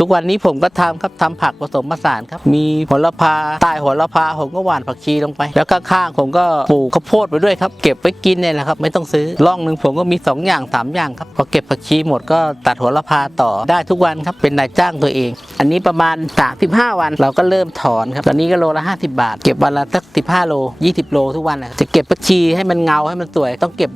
ทุกวันนี้ผมก็ทำครับทำผักผสมผสานครับ มีโหระพาใต้โหระพาผมก็หว่านผักชีลงไป แล้วข้างๆผมก็ปลูกข้าวโพดไปด้วยครับ เก็บไว้กินเนี่ยแหละครับไม่ต้องซื้อร่องหนึ่งผมก็มีสองอย่างสามอย่างครับพอเก็บผักชีหมดก็ตัดโหระพาต่อได้ทุกวันครับเป็นนายจ้างตัวเอง อันนี้ประมาณ 35 วันเราก็เริ่มถอนครับตอนนี้ก็โลละ 50 บาท เก็บวันละสัก15โล 20 โลทุกวันนะจะเก็บผักชีให้มันเงาให้มันสวยต้องเก็บ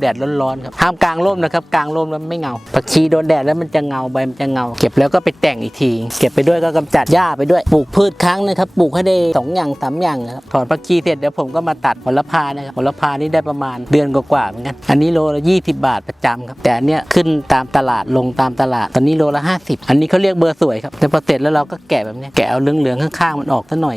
แดดร้อนๆครับห้ามกลางร่มนะครับกลางร่มแล้วไม่เงาผักชีโดนแดดแล้วมันจะเงาใบมันจะเงา เก็บแล้วก็ไปแต่งอีกทีเก็บไปด้วยก็กำจัดหญ้าไปด้วยปลูกพืชครั้งนะครับปลูกให้ได้สองอย่างสามอย่างนะครับถอนผักชีเสร็จเดี๋ยวผมก็มาตัดโหระพานะครับโหระพานี่ได้ประมาณเดือนกว่าๆเหมือนกันอันนี้โลละ20 บาทประจำครับแต่อันเนี้ยขึ้นตามตลาดลงตามตลาด ตอนนี้โลละ 50 อันนี้เขาเรียกเบอร์สวยครับแต่พอเสร็จแล้วเราก็แกะแบบนี้แกะเอาเหลืองๆข้างๆมันออกซะหน่อย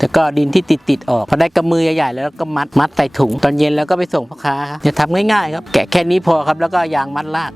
แล้วก็ดินที่ติดๆออกพอได้กำมือใหญ่ๆแล้วก็มัดมัดใส่ถุงตอนเย็นแล้วก็ไปส่งพ่อค้าครับจะทำง่ายๆครับแกะแค่นี้พอครับแล้วก็ยางมัดลาก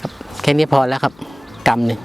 ครับแค่นี้พอแล้วครับกำหนึ่ง